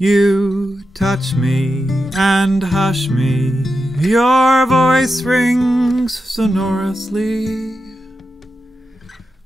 You touch me and hush me, your voice rings sonorously.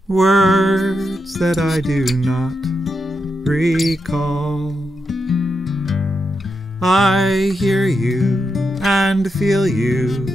Words that I do not recall. I hear you and feel you,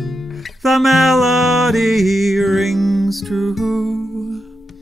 the melody rings true.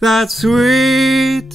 That sweet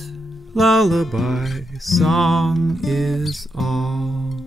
lullaby song is all.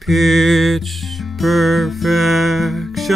Pitch perfection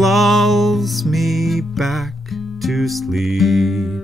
lulls me back to sleep.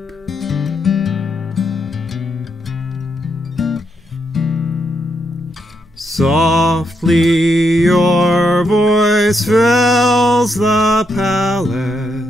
Softly your voice fills the palette,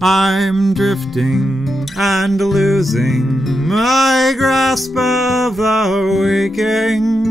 I'm drifting and losing my grasp of the waking.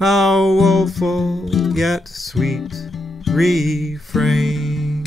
A woeful yet sweet refrain.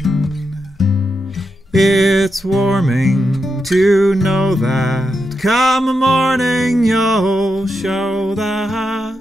It's warming to know that come morning you'll show that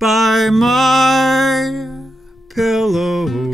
by my pillow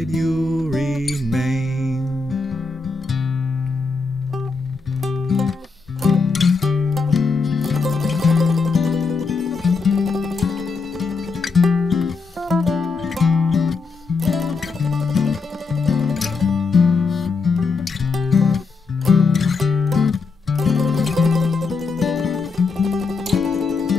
side you'll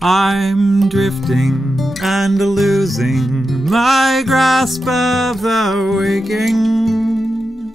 I'm drifting and losing my grasp of the waking.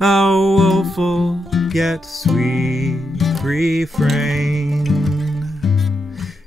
A woeful yet sweet refrain.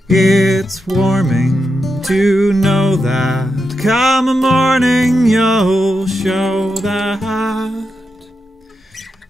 It's warming to know that come morning you'll show that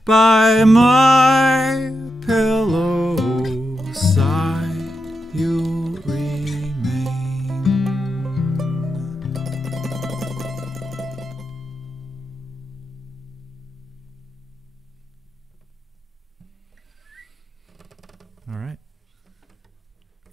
by my All right.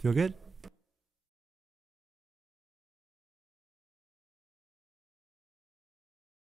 Feel good?